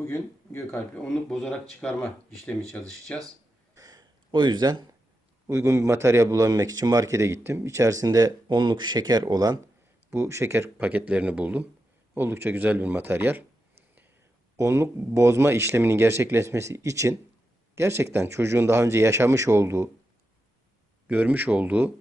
Bugün Gökalp'i onluk bozarak çıkarma işlemi çalışacağız. O yüzden uygun bir materyal bulabilmek için markete gittim. İçerisinde onluk şeker olan bu şeker paketlerini buldum. Oldukça güzel bir materyal. Onluk bozma işleminin gerçekleşmesi için gerçekten çocuğun daha önce yaşamış olduğu, görmüş olduğu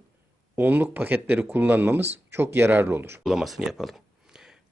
onluk paketleri kullanmamız çok yararlı olur. Bulamasını yapalım.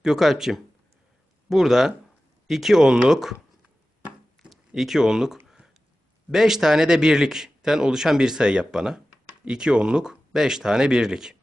Gökalp'cim burada 2 onluk 2 onluk 5 tane de birlikten oluşan bir sayı yap bana. 2 onluk 5 tane birlik.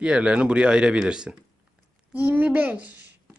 Diğerlerini buraya ayırabilirsin. 25.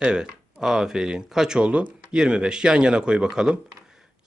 Evet. Aferin. Kaç oldu? 25. Yan yana koy bakalım.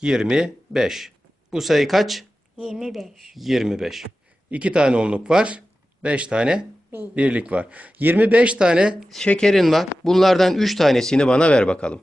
25. Bu sayı kaç? 25. 25. 2 tane onluk var. 5 tane Birlik. var. 25 tane şekerin var. Bunlardan 3 tanesini bana ver bakalım.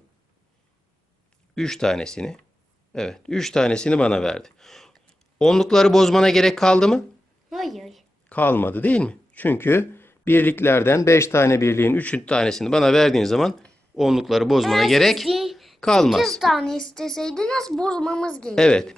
3 tanesini. Evet. 3 tanesini bana verdi. Onlukları bozmana gerek kaldı mı? Hayır. Kalmadı değil mi? Çünkü birliklerden 5 tane birliğin 3 tanesini bana verdiğin zaman onlukları bozmana gerek kalmaz. 8 tane isteseydiniz bozmamız gerekirdi. Evet.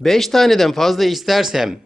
5 taneden fazla istersem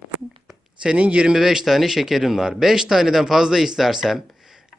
senin 25 tane şekerin var. 5 taneden fazla istersem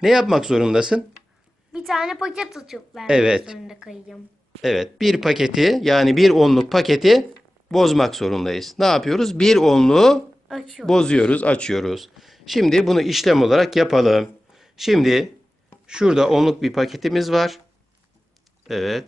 ne yapmak zorundasın? Bir tane paket açıp vermek Evet. zorunda kaydım. Evet, bir paketi yani bir onluk paketi bozmak zorundayız. Ne yapıyoruz? Bir onluğu Açıyorum. bozuyoruz, açıyoruz. Şimdi bunu işlem olarak yapalım. Şimdi şurada onluk bir paketimiz var. Evet.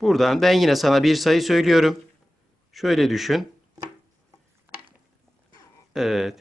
Buradan ben yine sana bir sayı söylüyorum. Şöyle düşün. Evet.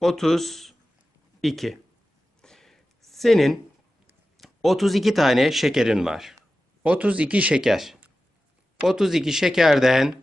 32. Senin 32 tane şekerin var. 32 şeker. 32 şekerden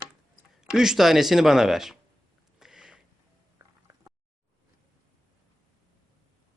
3 tanesini bana ver.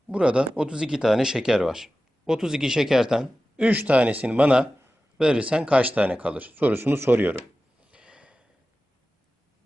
Burada 32 tane şeker var. 32 şekerden 3 tanesini bana verirsen kaç tane kalır? Sorusunu soruyorum.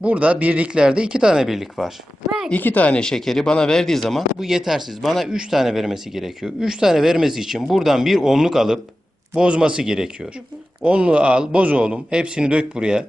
Burada birliklerde 2 tane birlik var. Ver. 2 tane şekeri bana verdiği zaman bu yetersiz. Bana 3 tane vermesi gerekiyor. 3 tane vermesi için buradan bir onluk alıp bozması gerekiyor. Onluğu al, boz oğlum. Hepsini dök buraya.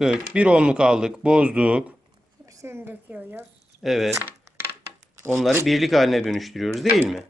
Dök. Bir onluk aldık, bozduk. Hepsini döküyoruz. Evet. Onları birlik haline dönüştürüyoruz değil mi?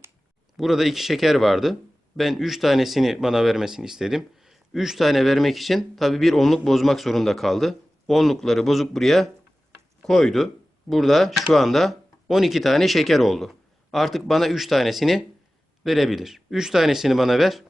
Burada iki şeker vardı. Ben 3 tanesini bana vermesini istedim. 3 tane vermek için tabii bir onluk bozmak zorunda kaldı. Onlukları bozup buraya koydu. Burada şu anda 12 tane şeker oldu. Artık bana 3 tanesini verebilir. 3 tanesini bana ver.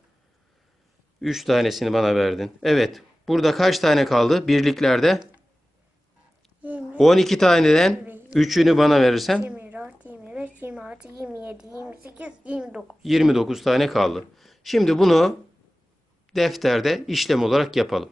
3 tanesini bana verdin. Evet. Burada kaç tane kaldı? Birliklerde 20, 12 taneden 3'ünü bana verirsen 24, 25, 26, 27, 28, 29. 29 tane kaldı. Şimdi bunu defterde işlem olarak yapalım.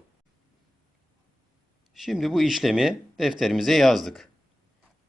Şimdi bu işlemi defterimize yazdık.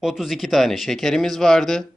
32 tane şekerimiz vardı.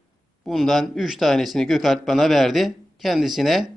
Bundan 3 tanesini Gökalp bana verdi. Kendisine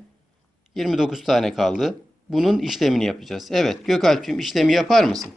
29 tane kaldı. Bunun işlemini yapacağız. Evet Gökalp'cim işlemi yapar mısın?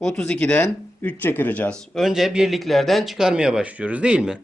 32'den 3'e kıracağız. Önce birliklerden çıkarmaya başlıyoruz değil mi?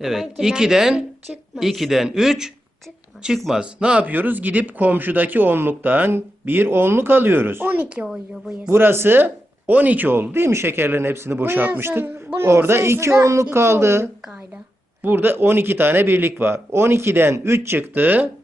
Evet. Ama ikiden 2'den üç çıkmaz. 2'den 3 Çıkmaz. çıkmaz. Ne yapıyoruz? Gidip komşudaki onluktan bir onluk alıyoruz. 12 oluyor bu yazı. Burası 12 oldu değil mi? Şekerlerin hepsini boşaltmıştık. bunun Orada sayısı 2 da onluk iki kaldı. onluk kaldı. Burada 12 tane birlik var. 12'den 3 çıktı.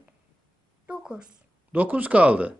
9. 9 kaldı.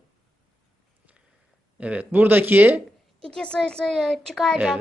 Evet. Buradaki İki sayısıyı çıkaracak.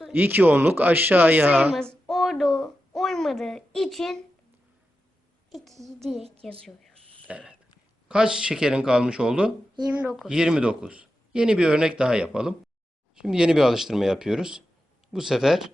evet. 2 onluk aşağıya. Sayımız orada olmadığı için 2'yi direkt yazıyoruz. Kaç şekerin kalmış oldu? 29. 29. Yeni bir örnek daha yapalım. Şimdi yeni bir alıştırma yapıyoruz. Bu sefer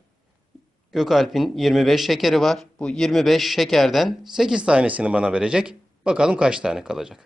Gökalp'in 25 şekeri var. Bu 25 şekerden 8 tanesini bana verecek. Bakalım kaç tane kalacak.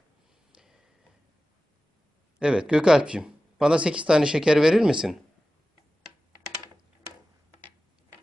Evet Gökalp'cim bana 8 tane şeker verir misin?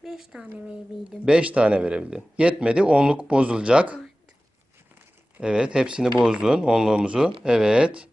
5 tane verebildim. 5 tane verebildin. Yetmedi. Onluk bozulacak. Evet hepsini bozdun. Onluğumuzu. Evet.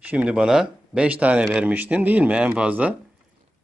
Şimdi bana 5 tane vermiştin değil mi en fazla?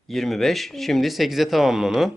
25. Şimdi 8'e tamamla.